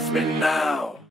with me now.